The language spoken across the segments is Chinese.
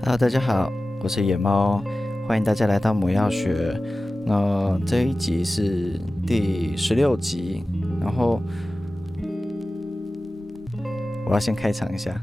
Hello，大家好，我是野猫，欢迎大家来到魔药学。那这一集是第十六集，然后我要先开场一下。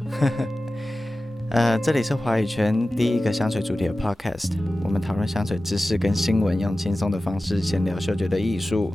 呃，这里是华语圈第一个香水主题的 Podcast，我们讨论香水知识跟新闻，用轻松的方式闲聊嗅觉的艺术。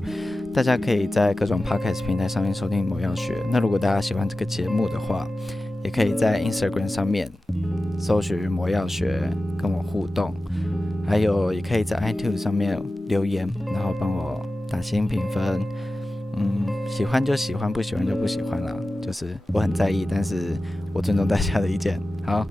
大家可以在各种 Podcast 平台上面收听魔药学。那如果大家喜欢这个节目的话，也可以在 Instagram 上面。搜寻魔药学，跟我互动，还有也可以在 iTunes 上面留言，然后帮我打星评分。嗯，喜欢就喜欢，不喜欢就不喜欢了。就是我很在意，但是我尊重大家的意见。好，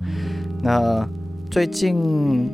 那最近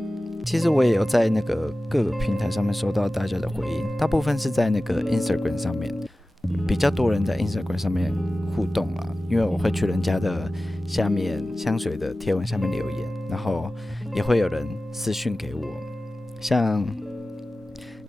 其实我也有在那个各个平台上面收到大家的回应，大部分是在那个 Instagram 上面。比较多人在 Instagram 上面互动啊，因为我会去人家的下面香水的贴文下面留言，然后也会有人私讯给我。像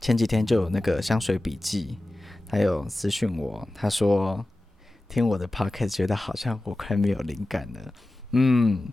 前几天就有那个香水笔记，他有私讯我，他说听我的 podcast 觉得好像我快没有灵感了。嗯，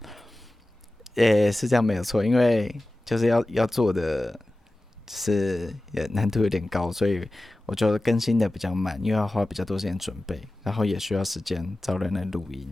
也是这样没有错，因为就是要要做的，是也难度有点高，所以。我觉得更新的比较慢，因为要花比较多时间准备，然后也需要时间找人来录音。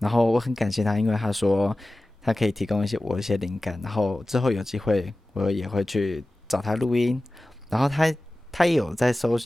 然后我很感谢他，因为他说他可以提供一些我一些灵感，然后之后有机会我也会去找他录音。然后他他也有在收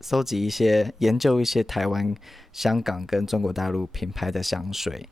收集一些研究一些台湾、香港跟中国大陆品牌的香水。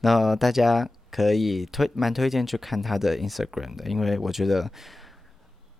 那大家可以推蛮推荐去看他的 Instagram 的，因为我觉得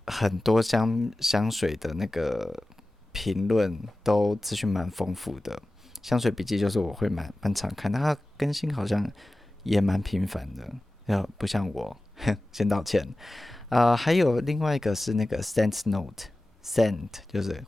很多香香水的那个。评论都资讯蛮丰富的，香水笔记就是我会蛮蛮常看，它更新好像也蛮频繁的，要不像我，先道歉。啊、呃，还有另外一个是那个 Scent Note，Scent 就是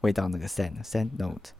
味道那个 Scent，Scent Note。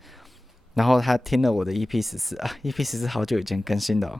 然后他听了我的 EP 十四啊，EP 十四好久以前更新的哦。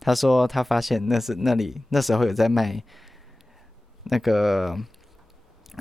他说他发现那是那里那时候有在卖那个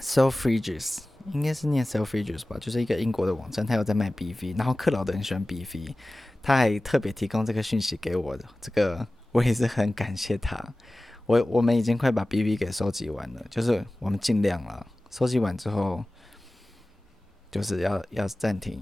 Selfridges。应该是念 Selfridges 吧，就是一个英国的网站，他有在卖 BV，然后克劳德很喜欢 BV，他还特别提供这个讯息给我的，这个 我也是很感谢他。我我们已经快把 BV 给收集完了，就是我们尽量了，收集完之后就是要要暂停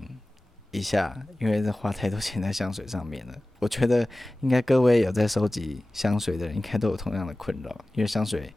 一下，因为这花太多钱在香水上面了。我觉得应该各位有在收集香水的人，应该都有同样的困扰，因为香水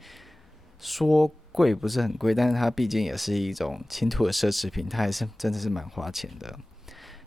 说。贵不是很贵，但是它毕竟也是一种轻度的奢侈品，它还是真的是蛮花钱的。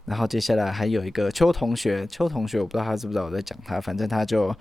然后接下来还有一个邱同学，邱同学我不知道他知不知道我在讲他，反正他就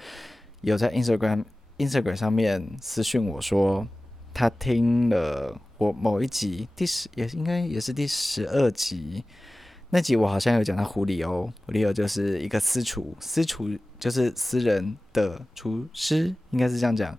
有在 Instagram Instagram 上面私讯我说，他听了我某一集第十也应该也是第十二集那集，我好像有讲到狐狸哦，狐狸哦就是一个私厨，私厨就是私人的厨师，应该是这样讲。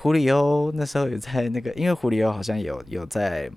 狐狸欧那时候有在那个，因为狐狸欧好像有有在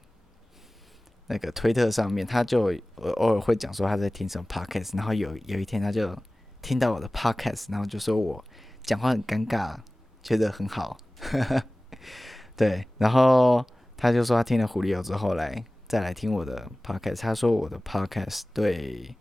那个推特上面，他就偶尔会讲说他在听什么 podcast，然后有有一天他就听到我的 podcast，然后就说我讲话很尴尬，觉得很好，对，然后他就说他听了狐狸欧之后来再来听我的 podcast，他说我的 podcast 对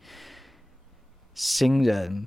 新人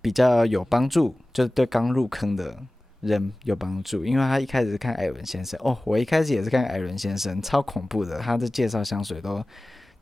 比较有帮助，就是对刚入坑的。人有帮助，因为他一开始是看艾伦先生哦，我一开始也是看艾伦先生，超恐怖的，他的介绍香水都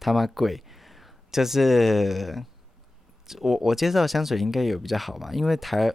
他妈贵，就是我我介绍香水应该有比较好吧，因为台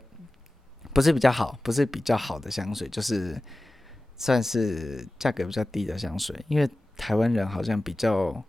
不是比较好，不是比较好的香水，就是算是价格比较低的香水，因为台湾人好像比较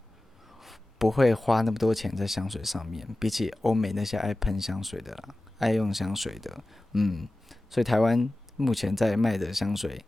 不会花那么多钱在香水上面，比起欧美那些爱喷香水的啦，爱用香水的，嗯，所以台湾。目前在卖的香水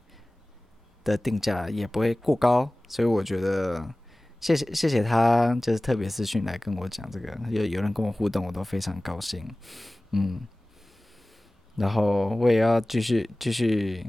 的定价也不会过高，所以我觉得谢谢谢谢他，就是特别私讯来跟我讲这个，有有人跟我互动，我都非常高兴，嗯，然后我也要继续继续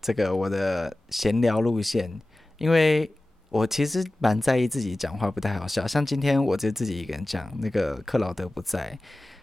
这个我的闲聊路线，因为我其实蛮在意自己讲话不太好笑，像今天我就自己一个人讲，那个克劳德不在。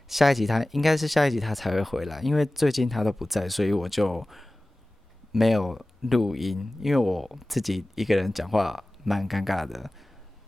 下一集他应该是下一集他才会回来，因为最近他都不在，所以我就没有录音。因为我自己一个人讲话蛮尴尬的，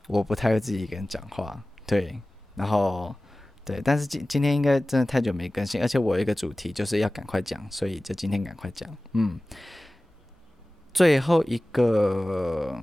我不太会自己一个人讲话。对，然后对，但是今今天应该真的太久没更新，而且我有一个主题就是要赶快讲，所以就今天赶快讲。嗯，最后一个，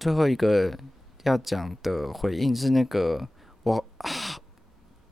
最后一个要讲的回应是那个我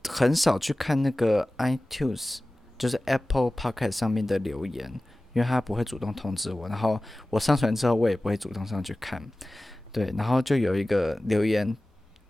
很少去看那个 iTunes，就是 Apple Podcast 上面的留言，因为他不会主动通知我，然后我上传之后我也不会主动上去看。对，然后就有一个留言。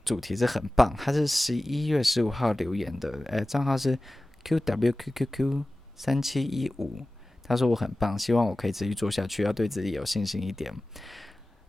主题是很棒，他是十一月十五号留言的，诶，账号是 qwqqq 三七一五，他说我很棒，希望我可以持续做下去，要对自己有信心一点。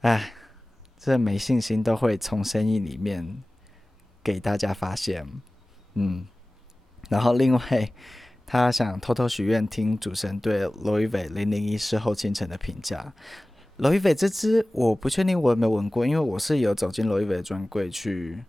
哎，这没信心都会从生意里面给大家发现，嗯。然后另外，他想偷偷许愿听主持人对 Loewe 零零一事后倾城的评价。罗意威这支我不确定我有没有闻过，因为我是有走进罗意威的专柜去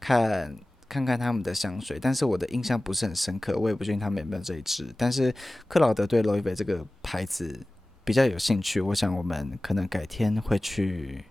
看看看他们的香水，但是我的印象不是很深刻，我也不确定他们有没有这一支。但是克劳德对罗意威这个牌子比较有兴趣，我想我们可能改天会去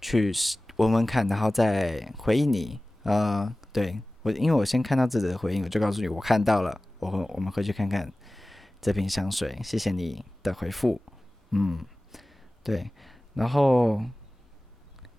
去闻闻看，然后再回应你。呃，对因为我先看到自己的回应，我就告诉你我看到了，我我们回去看看这瓶香水。谢谢你的回复，嗯。对，然后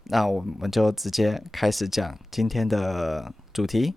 那我们就直接开始讲今天的主题。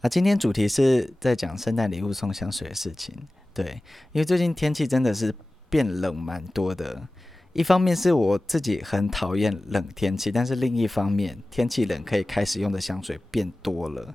啊，今天主题是在讲圣诞礼物送香水的事情。对，因为最近天气真的是变冷蛮多的。一方面是我自己很讨厌冷天气，但是另一方面天气冷可以开始用的香水变多了。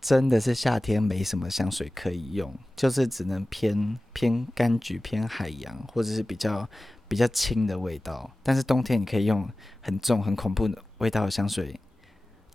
真的是夏天没什么香水可以用，就是只能偏偏柑橘、偏海洋，或者是比较。比较轻的味道，但是冬天你可以用很重、很恐怖的味道的香水，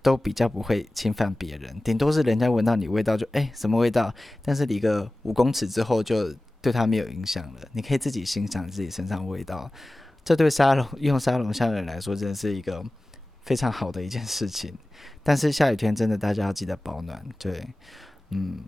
都比较不会侵犯别人。顶多是人家闻到你味道就哎、什么味道，但是离个五公尺之后就对他没有影响了。你可以自己欣赏自己身上味道，这对沙龙用沙龙香的人来说真的是一个非常好的一件事情。但是下雨天真的大家要记得保暖。对，嗯。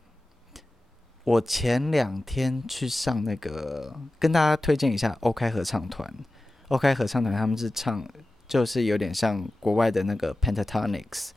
我前两天去上那个，跟大家推荐一下 OK 合唱团。OK 合唱团他们是唱，就是有点像国外的那个 Pentatonix，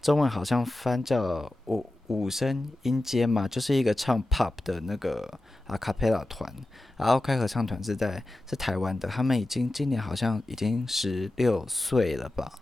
中文好像翻叫五五声音阶嘛，就是一个唱 Pop 的那个 A Cappella 团。而 OK 合唱团是在是台湾的，他们已经今年好像已经十六岁了吧？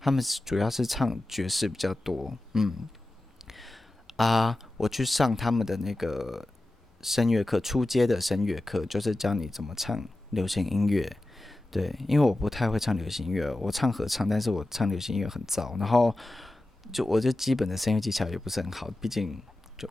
他们主要是唱爵士比较多，嗯。啊，我去上他们的那个声乐课，初阶的声乐课，就是教你怎么唱流行音乐。对，因为我不太会唱流行音乐，我唱合唱，但是我唱流行音乐很糟。然后就我就基本的声乐技巧也不是很好，毕竟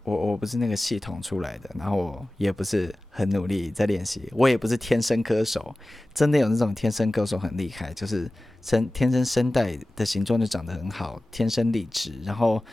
我我不是那个系统出来的，然后也不是很努力在练习，我也不是天生歌手。真的有那种天生歌手很厉害，就是声天生声带的形状就长得很好，天生丽质，然后。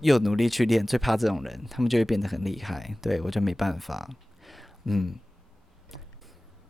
又努力去练，最怕这种人，他们就会变得很厉害。对，我就没办法，嗯。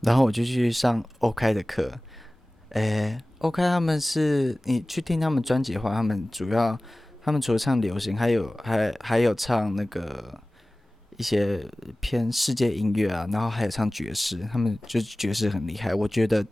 然后我就去上 OK 的课，诶，OK 他们是你去听他们专辑的话，他们主要他们除了唱流行，还有还还有唱那个一些偏世界音乐啊，然后还有唱爵士，他们就爵士很厉害。我觉得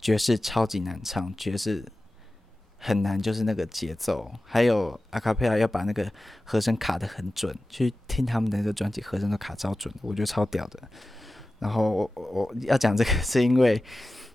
爵士超级难唱，爵士。很难，就是那个节奏，还有阿卡贝拉要把那个和声卡的很准。去听他们的那个专辑，和声都卡超准，我觉得超屌的。然后我我我要讲这个，是因为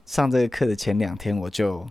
上这个课的前两天我就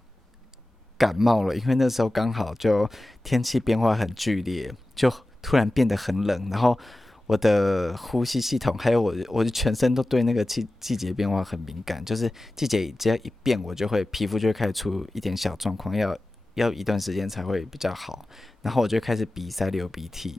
感冒了，因为那时候刚好就天气变化很剧烈，就突然变得很冷，然后我的呼吸系统还有我我的全身都对那个季季节变化很敏感，就是季节只要一变，我就会皮肤就会开始出一点小状况，要。要一段时间才会比较好，然后我就开始鼻塞流鼻涕，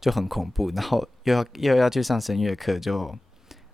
就很恐怖。然后又要又要去上声乐课，就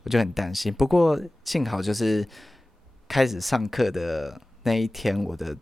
我就很担心。不过幸好就是开始上课的那一天，我的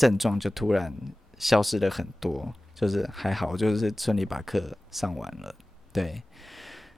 症状就突然消失了很多，就是还好，就是顺利把课上完了。对，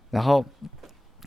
然后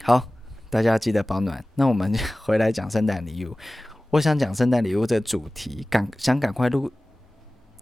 好，大家记得保暖。那我们回来讲圣诞礼物。我想讲圣诞礼物这主题，赶想赶快录。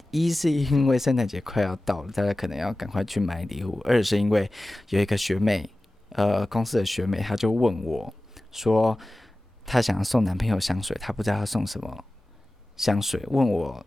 一是因为圣诞节快要到了，大家可能要赶快去买礼物；二是因为有一个学妹，呃，公司的学妹，她就问我，说她想要送男朋友香水，她不知道要送什么香水，问我，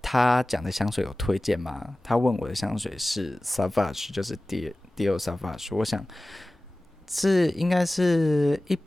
他讲的香水有推荐吗？他问我的香水是 Savage，就是 Dior Savage。我想是应该是一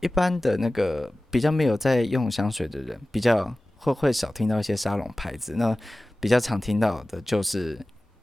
一般的那个比较没有在用香水的人，比较会会少听到一些沙龙牌子。那比较常听到的就是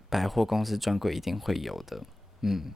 百货公司专柜一定会有的，嗯。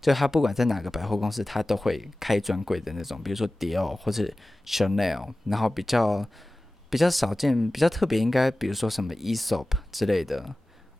就他不管在哪个百货公司，他都会开专柜的那种，比如说迪奥或者 Chanel，然后比较比较少见、比较特别，应该比如说什么 Aesop 之类的。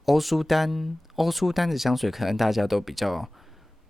欧舒丹，欧舒丹的香水可能大家都比较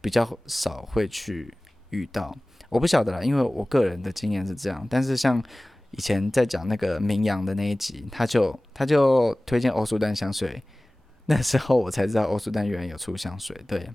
比较少会去遇到。我不晓得啦，因为我个人的经验是这样。但是像以前在讲那个名扬的那一集，他就他就推荐欧舒丹香水，那时候我才知道欧舒丹原来有出香水，对。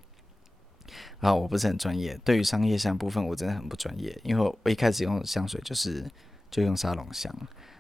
然后我不是很专业，对于商业香部分我真的很不专业，因为我一开始用香水就是就用沙龙香，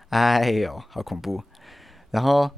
哎呦，好恐怖。然后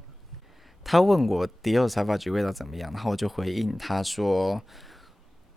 他问我迪奥沙发局味道怎么样，然后我就回应他说，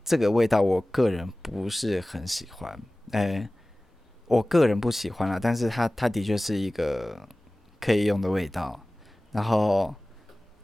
这个味道我个人不是很喜欢，哎，我个人不喜欢啦，但是他他的确是一个可以用的味道，然后。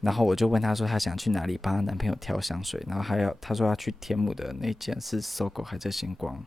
然后我就问她说，她想去哪里帮她男朋友挑香水，然后还要她说要去天母的那间是 SOGO 还是星光，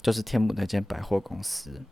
就是天母那间百货公司。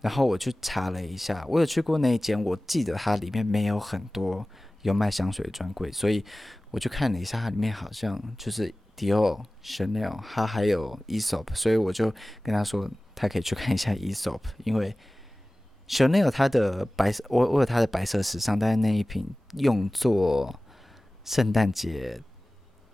然后我去查了一下，我有去过那一间，我记得它里面没有很多有卖香水的专柜，所以我去看了一下，它里面好像就是 Dior、Chanel，它还有 e s o p 所以我就跟她说，她可以去看一下 e s o p 因为。Chanel 它的白色，我我有它的白色时尚，但是那一瓶用作圣诞节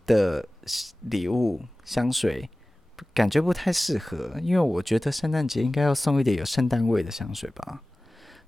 的礼物香水，感觉不太适合，因为我觉得圣诞节应该要送一点有圣诞味的香水吧。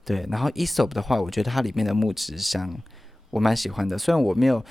对，然后 e s o p 的话，我觉得它里面的木质香我蛮喜欢的，虽然我没有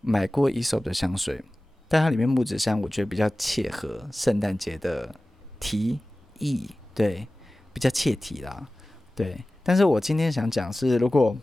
买过 e s o p 的香水，但它里面木质香我觉得比较切合圣诞节的提议，对，比较切题啦。对，但是我今天想讲是，如果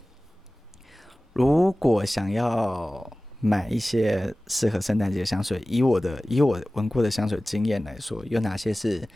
如果想要买一些适合圣诞节的香水，以我的以我闻过的香水经验来说，有哪些是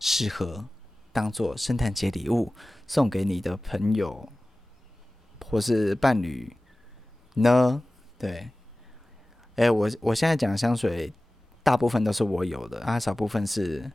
适合当做圣诞节礼物送给你的朋友或是伴侣呢？对，哎，我我现在讲的香水大部分都是我有的，啊，少部分是。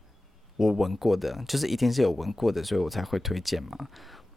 我闻过的，就是一定是有闻过的，所以我才会推荐嘛。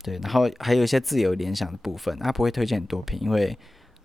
对，然后还有一些自由联想的部分，他不会推荐很多瓶，因为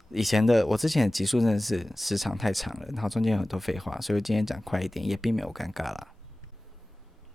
以前的我之前的集数真的是时长太长了，然后中间有很多废话，所以今天讲快一点，也并没有尴尬啦。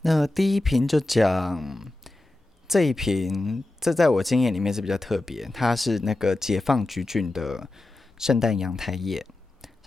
那第一瓶就讲这一瓶，这在我经验里面是比较特别，它是那个解放橘郡的圣诞阳台叶。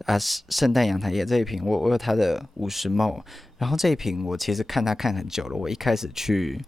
啊，圣诞阳台也这一瓶，我我有它的五十 ml，然后这一瓶我其实看它看很久了。我一开始去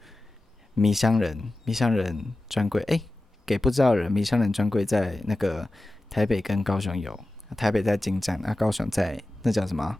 迷香人迷香人专柜，哎，给不知道人，迷香人专柜在那个台北跟高雄有，台北在金站，啊，高雄在那叫什么？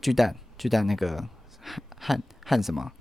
巨蛋，巨蛋那个汉汉什么？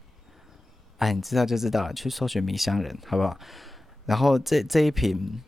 哎，你知道就知道了，去搜寻迷香人，好不好？然后这这一瓶。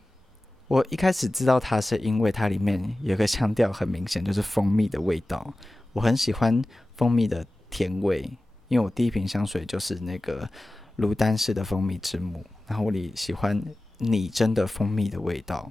我一开始知道它是因为它里面有个香调很明显，就是蜂蜜的味道。我很喜欢蜂蜜的甜味，因为我第一瓶香水就是那个卢丹氏的蜂蜜之母，然后我里喜欢拟真的蜂蜜的味道。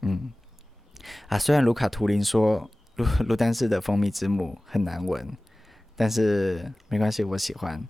嗯，啊，虽然卢卡图林说卢卢丹氏的蜂蜜之母很难闻，但是没关系，我喜欢。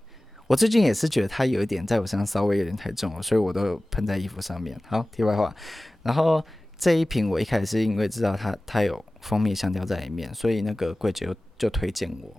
我最近也是觉得它有一点在我身上稍微有点太重了，所以我都喷在衣服上面。好，题外话。然后这一瓶我一开始是因为知道它它有蜂蜜香调在里面，所以那个柜姐就就推荐我。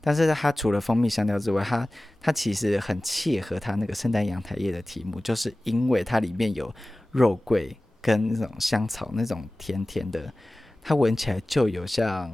但是它除了蜂蜜香调之外，它它其实很契合它那个圣诞阳台叶的题目，就是因为它里面有肉桂跟那种香草那种甜甜的，它闻起来就有像，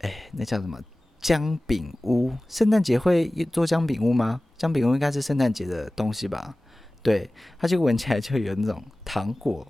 哎，那叫什么？姜饼屋，圣诞节会做姜饼屋吗？姜饼屋应该是圣诞节的东西吧？对，它就闻起来就有那种糖果，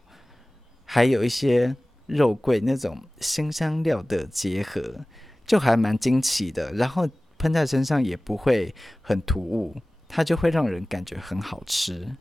还有一些肉桂那种辛香料的结合，就还蛮惊奇的。然后喷在身上也不会很突兀，它就会让人感觉很好吃，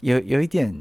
有有一点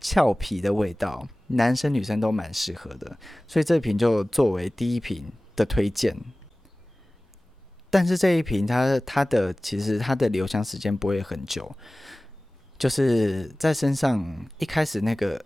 俏皮的味道，男生女生都蛮适合的。所以这瓶就作为第一瓶的推荐。但是这一瓶它它的其实它的留香时间不会很久，就是在身上一开始那个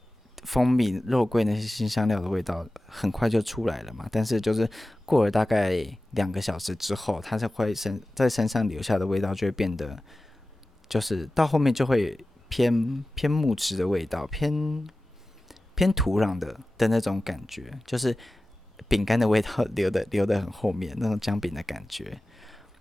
蜂蜜、肉桂那些新香料的味道很快就出来了嘛，但是就是过了大概两个小时之后，它才会身在身上留下的味道就会变得，就是到后面就会偏偏木质的味道，偏偏土壤的的那种感觉，就是饼干的味道留的 留的很后面那种姜饼的感觉。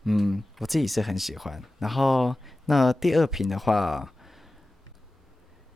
嗯，我自己是很喜欢。然后那第二瓶的话，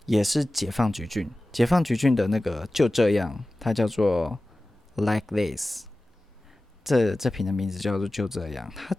也是解放橘郡，解放橘郡的那个就这样，它叫做 Like This。这这瓶的名字叫做就这样，它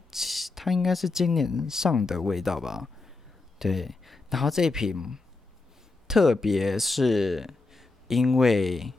它应该是今年上的味道吧？对。然后这一瓶，特别是因为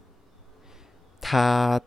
它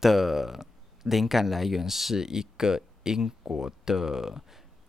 的灵感来源是一个。英国的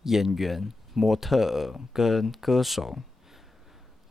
演员、模特跟歌手，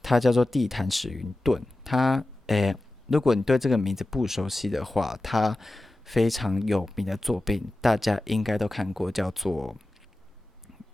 他叫做地毯史云顿。他，诶、如果你对这个名字不熟悉的话，他非常有名的作品，大家应该都看过，叫做，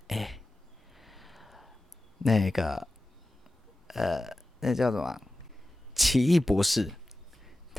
诶、那个，呃，那叫什么？奇异博士。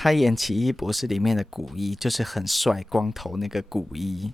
他演奇异博士里面的古一，就是很帅，光头那个古一。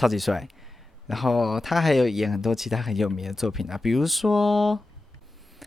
超级帅，然后他还有演很多其他很有名的作品啊，比如说《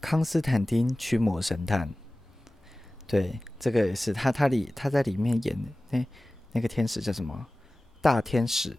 康斯坦丁驱魔神探》，对，这个也是他他里他在里面演那那个天使叫什么？大天使，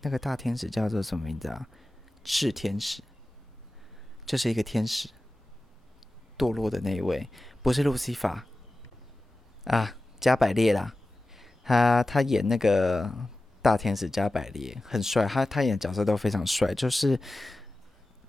那个大天使叫做什么名字啊？炽天使，就是一个天使，堕落的那一位，不是路西法。啊，加百列啦，他他演那个。大天使加百列很帅，他他演角色都非常帅，就是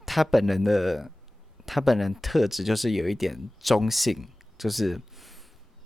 他本人的他本人特质就是有一点中性，就是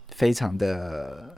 非常的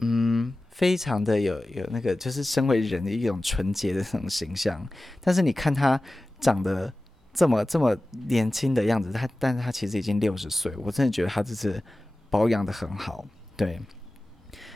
嗯，非常的有有那个就是身为人的一种纯洁的那种形象。但是你看他长得这么这么年轻的样子，他但是他其实已经六十岁，我真的觉得他这是保养的很好，对。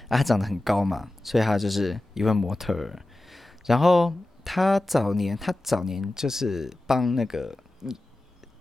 啊，他长得很高嘛，所以他就是一位模特儿。然后他早年，他早年就是帮那个，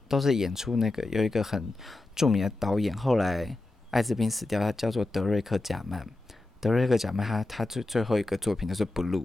都是演出那个有一个很著名的导演，后来艾滋病死掉，他叫做德瑞克贾曼。德瑞克贾曼他他最最后一个作品就是《Blue》，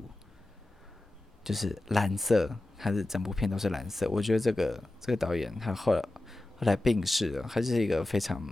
就是蓝色，他是整部片都是蓝色。我觉得这个这个导演他后来后来病逝了，他是一个非常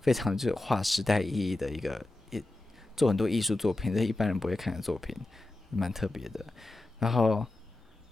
非常就划时代意义的一个。做很多艺术作品，这一般人不会看的作品，蛮特别的。然后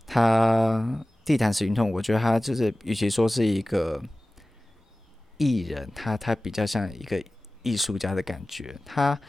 他地毯史云顿，我觉得他就是，与其说是一个艺人，他他比较像一个艺术家的感觉。他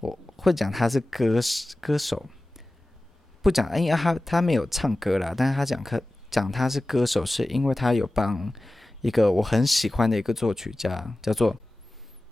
我会讲他是歌歌手，不讲，因为他他没有唱歌啦，但是他讲他讲他是歌手，是因为他有帮一个我很喜欢的一个作曲家，叫做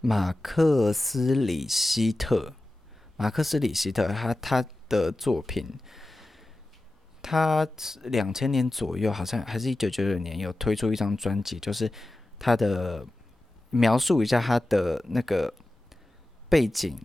马克斯里希特。马克斯·里希特，他他的作品，他两千年左右，好像还是一九九九年，有推出一张专辑，就是他的描述一下他的那个背景，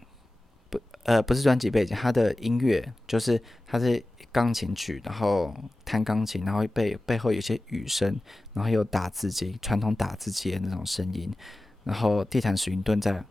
不呃不是专辑背景，他的音乐就是他是钢琴曲，然后弹钢琴，然后背背后有些雨声，然后有打字机，传统打字机的那种声音，然后地毯史云顿在。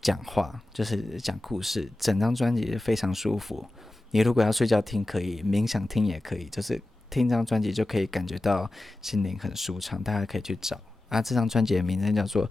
讲话就是讲故事，整张专辑非常舒服。你如果要睡觉听，可以；冥想听也可以。就是听这张专辑就可以感觉到心灵很舒畅。大家可以去找啊，这张专辑的名字叫做《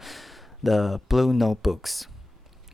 The Blue Notebooks》，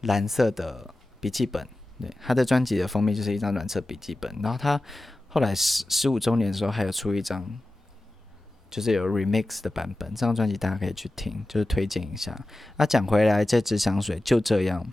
蓝色的笔记本。对，他的专辑的封面就是一张蓝色笔记本。然后他后来十十五周年的时候，还有出一张。就是有 remix 的版本，这张专辑大家可以去听，就是推荐一下。那讲回来，这支香水就这样，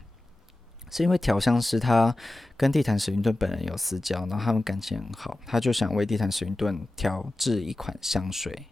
是因为调香师他跟地毯史云顿本人有私交，然后他们感情很好，他就想为地毯史云顿调制一款香水。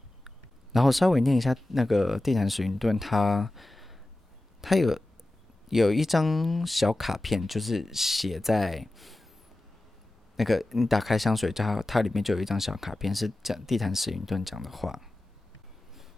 然后稍微念一下那个地毯史云顿，他他有有一张小卡片，就是写在。那个，你打开香水，它它里面就有一张小卡片，是讲地毯史云顿讲的话。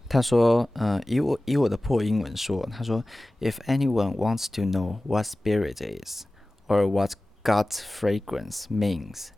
他说：“嗯、呃，以我以我的破英文说，他说，If anyone wants to know what spirit is or what God's fragrance means,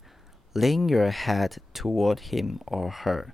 lean your head toward him or her,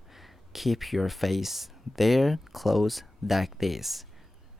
Keep Your Face There Close Like This。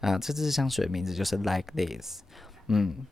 啊，这支香水的名字就是 Like This。嗯，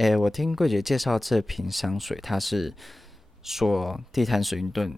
诶，我听柜姐介绍这瓶香水，它是说地毯水云顿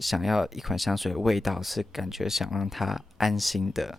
想要一款香水味道是感觉想让他安心的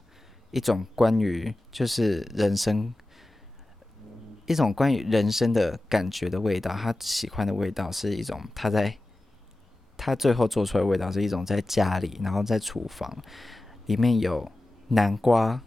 一种关于就是人生一种关于人生的感觉的味道。他喜欢的味道是一种他在他最后做出来味道是一种在家里，然后在厨房里面有南瓜。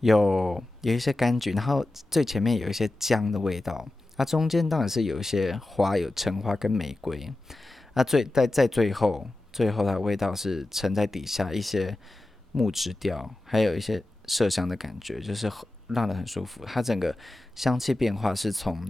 有有一些柑橘，然后最前面有一些姜的味道，它中间当然是有一些花，有橙花跟玫瑰，那最在在最后，最后它的味道是沉在底下一些木质调，还有一些麝香的感觉，就是让人很舒服。它整个香气变化是从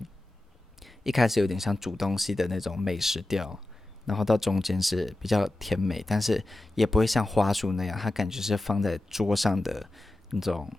一开始有点像煮东西的那种美食调，然后到中间是比较甜美，但是也不会像花束那样，它感觉是放在桌上的那种。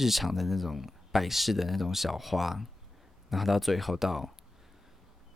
日常的那种摆饰的那种小花，然后到最后到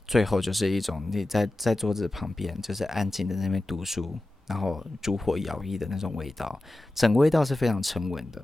最后就是一种你在在桌子旁边就是安静的那边读书，然后烛火摇曳的那种味道，整个味道是非常沉稳的。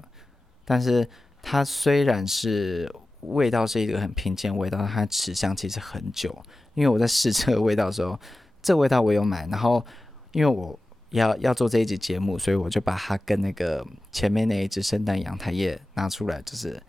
但是它虽然是味道是一个很平静味道，它持香其实很久。因为我在试这个味道的时候，这个味道我有买，然后因为我。要要做这一集节目，所以我就把它跟那个前面那一支圣诞阳台叶拿出来，就是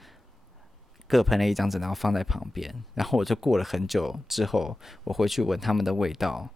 各喷了一张纸，然后放在旁边。然后我就过了很久之后，我回去闻他们的味道。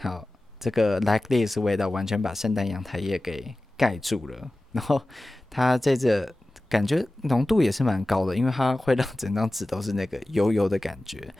好，这个 Like This 味道完全把圣诞阳台叶给盖住了。然后它这个感觉浓度也是蛮高的，因为它会让整张纸都是那个油油的感觉。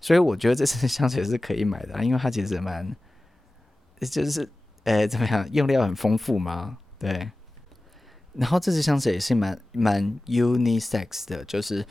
所以我觉得这支香水是可以买的，因为它其实蛮就是。诶，怎么样？用料很丰富吗？对。然后这支香水也是蛮蛮 unisex 的，就是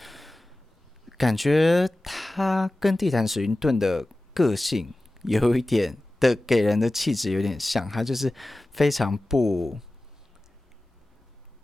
感觉它跟地毯水云顿的个性有一点的给人的气质有点像，它就是非常不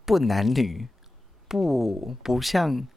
不男女，不不像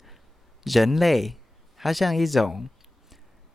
人类，它像一种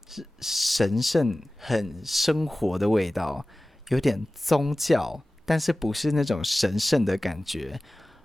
是神圣、很生活的味道。有点宗教，但是不是那种神圣的感觉，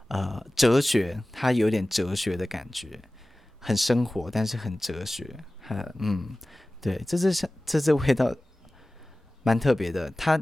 呃，哲学，它有点哲学的感觉，很生活，但是很哲学，很嗯，对，这支香，这支味道蛮特别的，它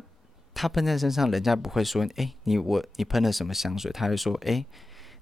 它喷在身上，人家不会说，哎，你我你喷了什么香水？他会说，哎，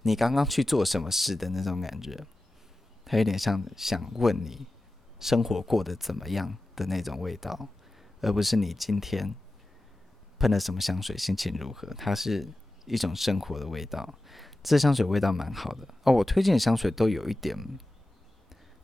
你刚刚去做什么事的那种感觉，它有点像想问你生活过得怎么样的那种味道，而不是你今天。喷了什么香水？心情如何？它是一种生活的味道。这香水味道蛮好的哦。我推荐的香水都有一点，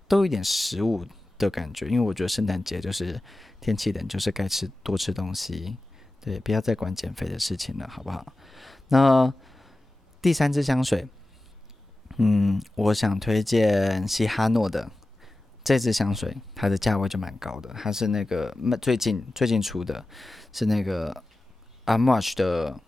都有一点食物的感觉，因为我觉得圣诞节就是天气冷，就是该吃多吃东西。对，不要再管减肥的事情了，好不好？那第三支香水，嗯，我想推荐西哈诺的这支香水，它的价位就蛮高的。它是那个最近最近出的，是那个。Amouage 的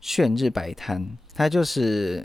炫日摆摊，它就是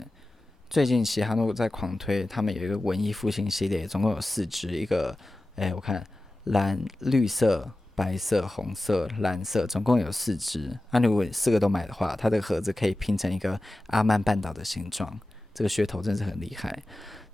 最近希哈诺在狂推，他们有一个文艺复兴系列，总共有四支，一个哎，我看蓝、绿色、白色、红色、蓝色，总共有四支。那如果四个都买的话，它的盒子可以拼成一个阿曼半岛的形状，这个噱头真是很厉害。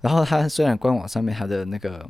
然后它虽然官网上面它的那个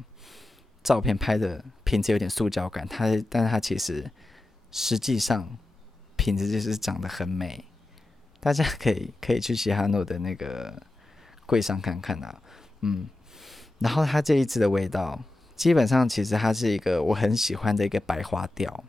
照片拍的瓶子有点塑胶感，它但是它其实实际上。品质就是长得很美，大家可以可以去希哈诺的那个柜上看看啊，嗯，然后它这一支的味道，基本上其实它是一个我很喜欢的一个白花调，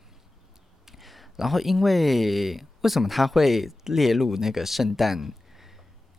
然后因为为什么它会列入那个圣诞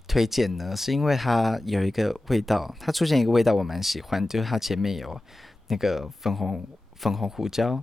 推荐呢？是因为它有一个味道，它出现一个味道我蛮喜欢，就是它前面有那个粉红粉红胡椒。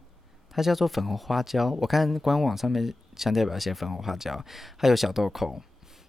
它叫做粉红花椒，我看官网上面相对表写粉红花椒，还有小豆蔻，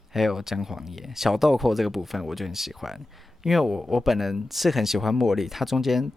还有姜黄叶。小豆蔻这个部分我就很喜欢，因为我我本人是很喜欢茉莉，它中间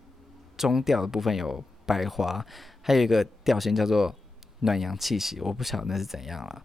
中调的部分有白花，还有一个调性叫做暖阳气息，我不晓得那是怎样了。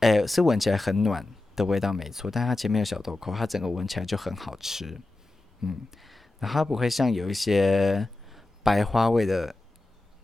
诶、是闻起来很暖的味道没错，但它前面有小豆蔻，它整个闻起来就很好吃，嗯，然后它不会像有一些白花味的。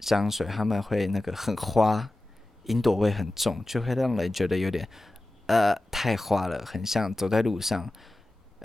香水他们会那个很花，云朵味很重，就会让人觉得有点呃太花了，很像走在路上。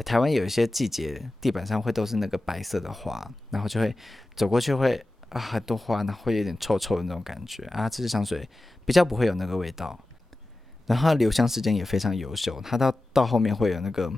台湾有一些季节地板上会都是那个白色的花，然后就会走过去会啊很多花，然后会有点臭臭的那种感觉啊。这支香水比较不会有那个味道，然后它留香时间也非常优秀，它到到后面会有那个。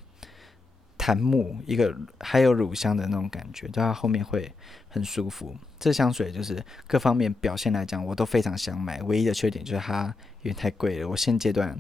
檀木一个还有乳香的那种感觉，就它后面会很舒服。这香水就是各方面表现来讲，我都非常想买。唯一的缺点就是它有点太贵了，我现阶段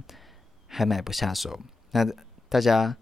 还买不下手。那大家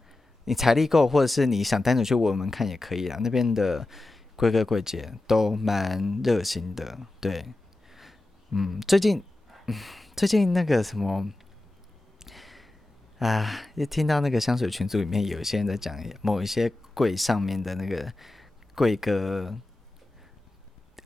你财力够，或者是你想单独去闻闻看也可以啊。那边的贵哥贵姐都蛮热心的，对，嗯，最近，最近那个什么。啊！一听到那个香水群组里面有一些人在讲某一些柜上面的那个柜哥，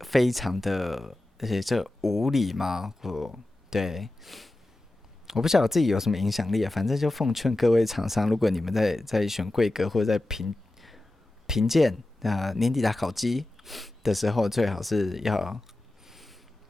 非常的而且这无理吗？我对，我不晓得我自己有什么影响力啊。反正就奉劝各位厂商，如果你们在在选柜哥或者在评评鉴啊年底打烤鸡的时候，最好是要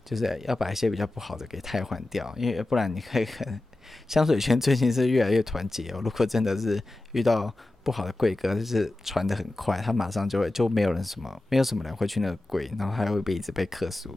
就是要把一些比较不好的给替换掉，因为不然你可以很。香水圈最近是越来越团结哦。如果真的是遇到不好的贵哥，就是传得很快，他马上就会就没有人什么，没有什么人会去那个柜，然后还会被一直被客诉。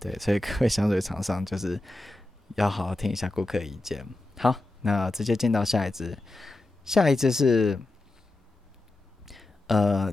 对，所以各位香水厂商就是要好好听一下顾客意见。好，那直接进到下一支，下一支是呃，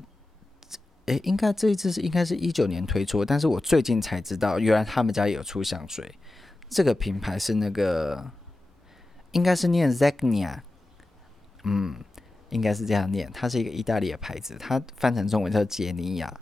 诶，应该这一支是应该是一九年推出，但是我最近才知道，原来他们家有出香水。这个品牌是那个。应该是念 Zegna，嗯，应该是这样念。它是一个意大利的牌子，它翻成中文叫杰尼亚。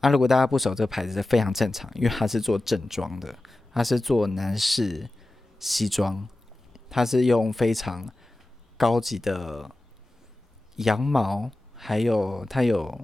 啊，如果大家不熟这个牌子，是非常正常，因为它是做正装的，它是做男士西装，它是用非常高级的羊毛，还有它有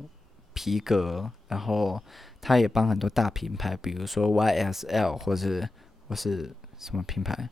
皮革，然后它也帮很多大品牌，比如说 YSL 或是或是什么品牌。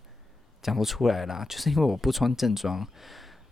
讲不出来啦，就是因为我不穿正装，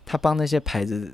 他帮那些牌子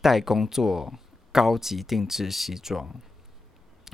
代工做高级定制西装，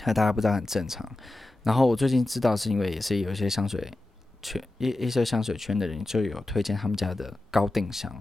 那大家不知道很正常。然后我最近知道是因为也是有一些香水圈一一些香水圈的人就有推荐他们家的高定香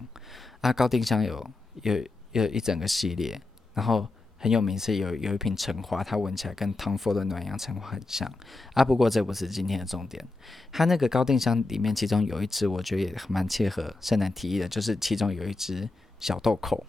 啊，高定香有有有一整个系列，然后。很有名是有有一瓶橙花，它闻起来跟 Tom Ford 的暖阳橙花很像啊。不过这不是今天的重点，它那个高定香里面，其中有一支我觉得也蛮切合圣诞提议的，就是其中有一支小豆蔻。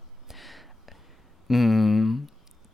嗯，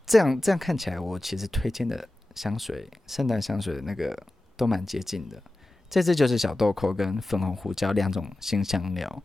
这样这样看起来，我其实推荐的香水，圣诞香水的那个都蛮接近的。这支就是小豆蔻跟粉红胡椒两种新香料，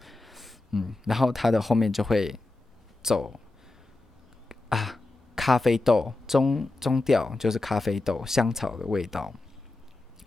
嗯，然后它的后面就会走啊。咖啡豆中中调就是咖啡豆香草的味道，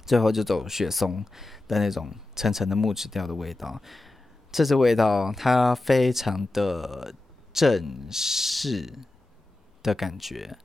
最后就走雪松的那种沉沉的木质调的味道。这支味道它非常的正式的感觉，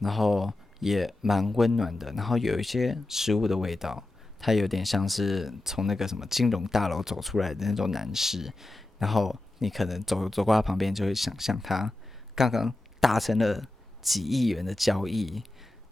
然后也蛮温暖的，然后有一些食物的味道，它有点像是从那个什么金融大楼走出来的那种男士，然后你可能走走过他旁边就会想象他刚刚。达成了几亿元的交易，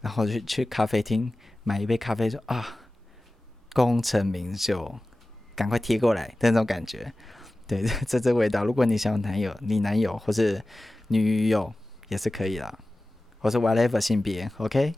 然后去去咖啡厅买一杯咖啡，说啊，功成名就，赶快贴过来的那种感觉。对，这这味道，如果你想有男友、你男友或是女友也是可以啦，或是 whatever 性别，OK，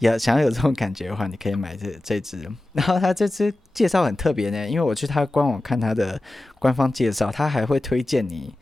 要想要有这种感觉的话，你可以买这这支。然后他这支介绍很特别呢，因为我去他官网看他的官方介绍，他还会推荐你，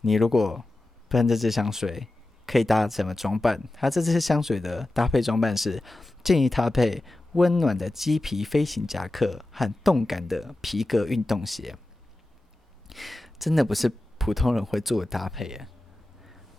你如果喷这支香水。可以搭什么装扮？它这支香水的搭配装扮是建议搭配温暖的鸡皮飞行夹克和动感的皮革运动鞋。真的不是普通人会做的搭配耶。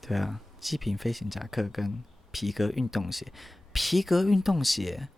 对啊，鸡皮飞行夹克跟皮革运动鞋，皮革运动鞋，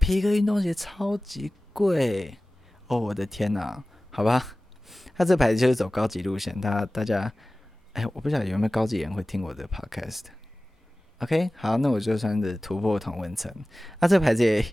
皮革运动鞋超级贵哦！我的天哪，好吧，它这牌子就是走高级路线，大大家。哎，我不晓得有没有高级人会听我的 podcast。OK，好，那我就算是突破同温层。啊，这个牌子也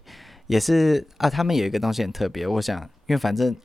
也是啊，他们有一个东西很特别。我想，因为反正，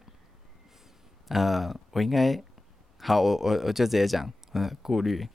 呃，我应该好，我我我就直接讲，嗯，顾虑。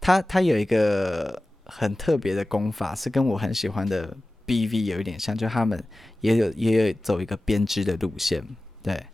他他有一个很特别的功法，是跟我很喜欢的 BV 有一点像，就他们也有也有走一个编织的路线，对。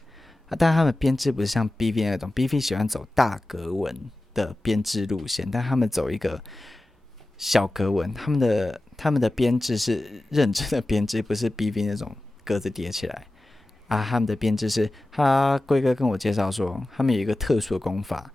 啊，但他们编织不是像 BV 那种，BV 喜欢走大格纹的编织路线，但他们走一个小格纹，他们的他们的编织是认真的编织，不是 BV 那种格子叠起来啊。他们的编织是，他龟哥跟我介绍说，他们有一个特殊的工法，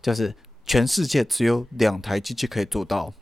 就是全世界只有两台机器可以做到。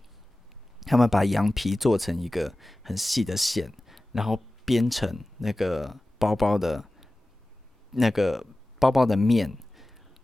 他们把羊皮做成一个很细的线，然后编成那个包包的。那个包包的面，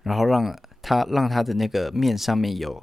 然后让它让它的那个面上面有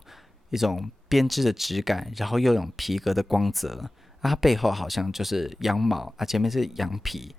一种编织的质感，然后又有皮革的光泽。它背后好像就是羊毛啊，前面是羊皮，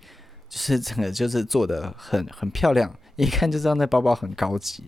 就是整个就是做的很很漂亮，一看就知道那包包很高级。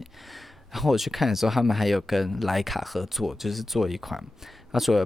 然后我去看的时候，他们还有跟莱卡合作，就是做一款。它除了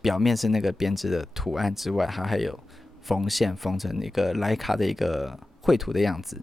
表面是那个编织的图案之外，它还有缝线缝成一个莱卡的一个绘图的样子。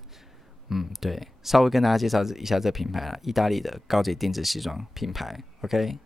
嗯，对，稍微跟大家介绍一下这品牌啦，意大利的高级定制西装品牌，OK。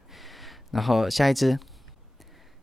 然后下一支，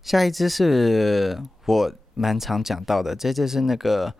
下一支是我蛮常讲到的，这就是那个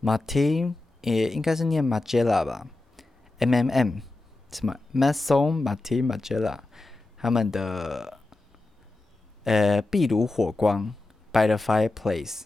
Martin，也应该是念 Magella 吧，M M M，什么 Maison Martin Margiela，他们的呃壁炉火光 By the Fireplace，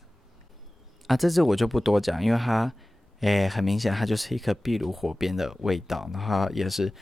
啊，这支我就不多讲，因为它。诶、很明显，它就是一个壁炉火边的味道，然后也是，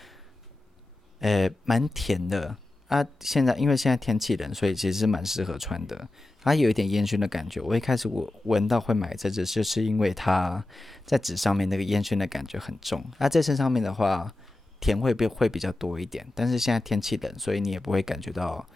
诶、蛮甜的啊。现在因为现在天气冷，所以其实是蛮适合穿的。它有一点烟熏的感觉。我一开始我闻到会买这支，就是因为它在纸上面那个烟熏的感觉很重。啊，在身上面的话，甜会比会比较多一点。但是现在天气冷，所以你也不会感觉到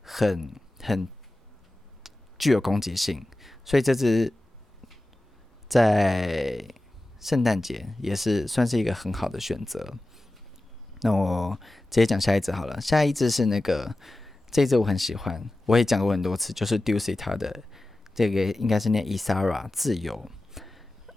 很很具有攻击性。所以这支。在圣诞节也是算是一个很好的选择。那我直接讲下一支好了。下一支是那个，这一支我很喜欢，我也讲过很多次，就是 Ducey 它的这个应该是念 Isara 自由。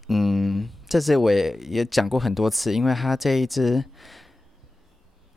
嗯，这支我也也讲过很多次，因为它这一支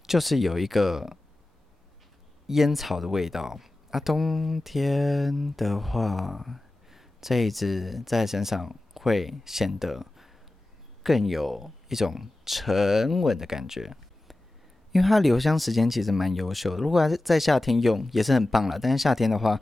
就是有一个烟草的味道啊。冬天的话，这一支在身上。会显得更有一种沉稳的感觉，因为它留香时间其实蛮优秀的。如果还是在夏天用也是很棒了，但是夏天的话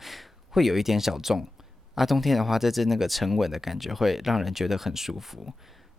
会有一点小重，啊，冬天的话这支那个沉稳的感觉会让人觉得很舒服。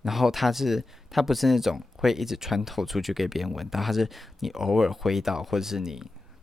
然后它是它不是那种会一直穿透出去给别人闻到，它是你偶尔挥到或者是你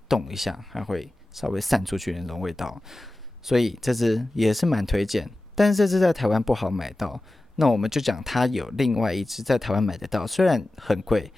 动一下，它会稍微散出去那种味道，所以这支也是蛮推荐。但是这支在台湾不好买到，那我们就讲它有另外一支在台湾买得到，虽然很贵，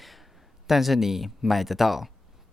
但是你买得到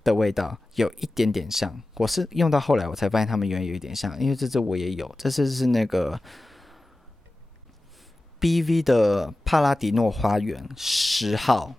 的味道有一点点像。我是用到后来我才发现它们原来有一点像，因为这支我也有，这支是那个 BV 的帕拉迪诺花园十号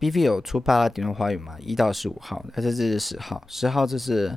，BV 有出帕拉迪诺花园嘛？一到十五号，那这支是十号，十号这是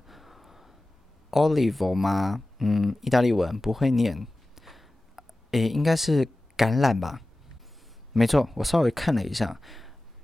Olive 吗？嗯，意大利文不会念。诶，应该是橄榄吧？没错，我稍微看了一下，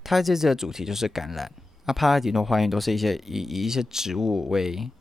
它这次的主题就是橄榄。那帕拉迪诺花园都是一些以以一些植物为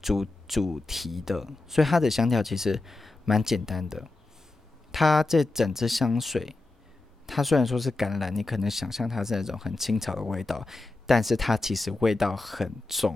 主主题的，所以它的香调其实蛮简单的。它这整支香水，它虽然说是橄榄，你可能想象它是那种很清草的味道，但是它其实味道很重，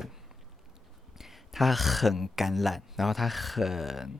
它很橄榄，然后它很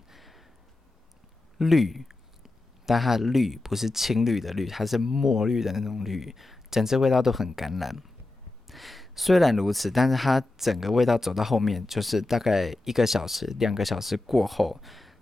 绿。但它绿不是青绿的绿，它是墨绿的那种绿，整支味道都很橄榄。虽然如此，但是它整个味道走到后面，就是大概一个小时、两个小时过后，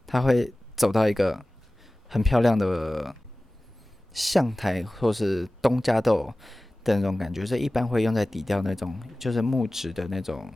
它会走到一个很漂亮的象台或是东加豆的那种感觉，所以一般会用在底调那种，就是木质的那种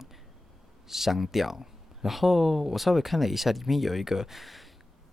香调。然后我稍微看了一下，里面有一个。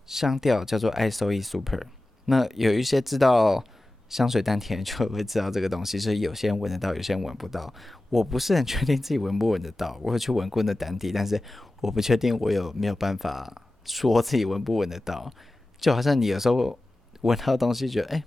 香调叫做 ISOE Super，那有一些知道香水丹田就会知道这个东西，所以有些人闻得到，有些人闻不到。我不是很确定自己闻不闻得到，我会去闻过那丹体，但是我不确定我有没有办法说自己闻不闻得到。就好像你有时候闻到东西，觉得哎、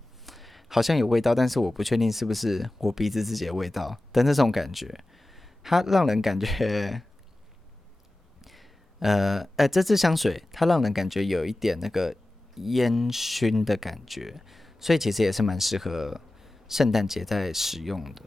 好像有味道，但是我不确定是不是我鼻子自己的味道的那种感觉，它让人感觉。呃，哎，这支香水它让人感觉有一点那个烟熏的感觉，所以其实也是蛮适合圣诞节在使用的。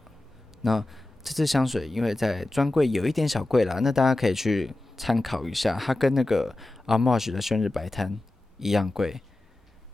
那这支香水因为在专柜有一点小贵啦，那大家可以去参考一下，它跟那个 Armage 的生日摆摊一样贵。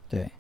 对，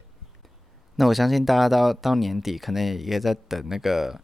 那我相信大家到到年底可能也在等那个，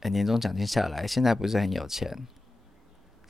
呃，年终奖金下来，现在不是很有钱，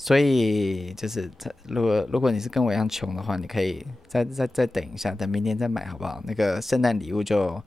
所以就是如果如果你是跟我一样穷的话，你可以再再再等一下，等明年再买好不好？那个圣诞礼物就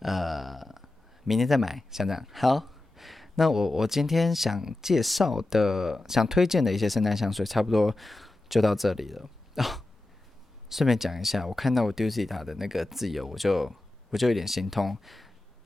呃明年再买，像这样好。那我我今天想介绍的、想推荐的一些圣诞香水，差不多就到这里了。哦，顺便讲一下，我看到我 Dusita 的那个自由，我就我就有点心痛。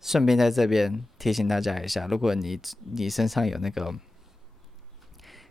顺便在这边提醒大家一下，如果你你身上有那个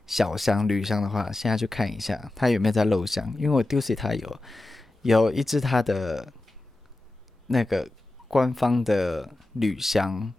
小香、铝香的话，现在去看一下，它有没有在漏香。因为我 Dusita 有有一支它的那个官方的铝香，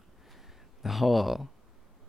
然后。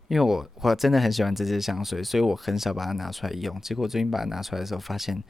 因为我我真的很喜欢这支香水，所以我很少把它拿出来用。结果最近把它拿出来的时候，发现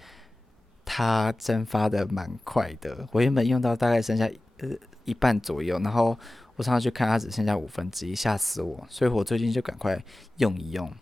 它蒸发的蛮快的。我原本用到大概剩下呃一半左右，然后我上次去看它只剩下五分之一，吓死我！所以我最近就赶快用一用。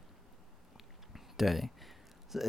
对，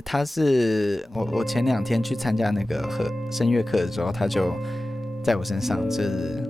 他是我我前两天去参加那个和声乐课的时候，他就在我身上，就是。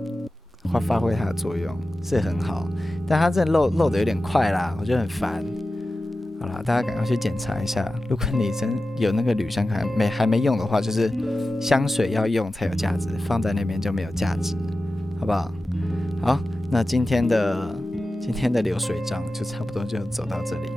发发挥它的作用是很好，但他这漏漏的有点快啦，我觉得很烦。好啦，大家赶快去检查一下，如果你真有那个铝香还没还没用的话，就是香水要用才有价值，放在那边就没有价值，好不好？好，那今天的今天的流水账就差不多就走到这里。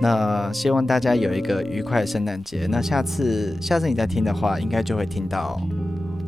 那希望大家有一个愉快的圣诞节。那下次下次你再听的话，应该就会听到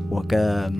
我跟。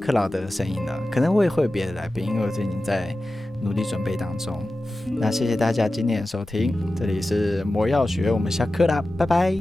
克劳德的声音了？可能我也会有别的来宾，因为我最近在努力准备当中。那谢谢大家今天的收听，这里是魔药学，我们下课啦，拜拜。